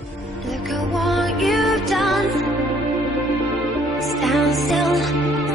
Look at what you've done. Stand still,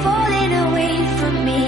falling away from me.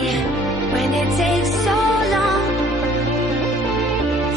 When it takes so long,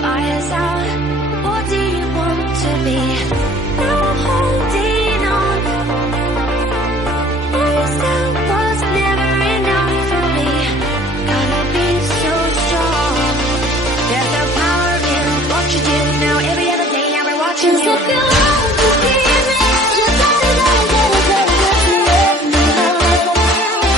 fires out. What do you want to be?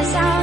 as I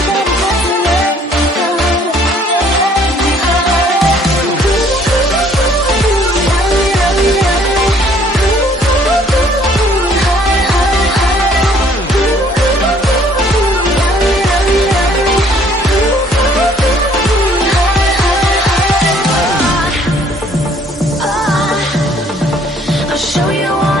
show you all